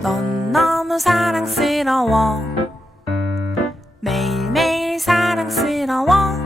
넌 너무 사랑스러워. 매일매일 사랑스러워.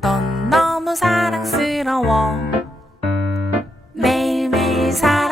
넌 너무 사랑스러워. 매일매일 사랑스러워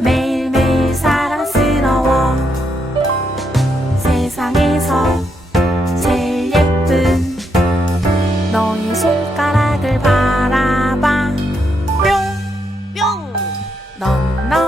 매일매일 사랑스러워. 세상에서 제일 예쁜 너의 손가락을 바라봐. 뿅넌너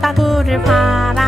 따구를 바라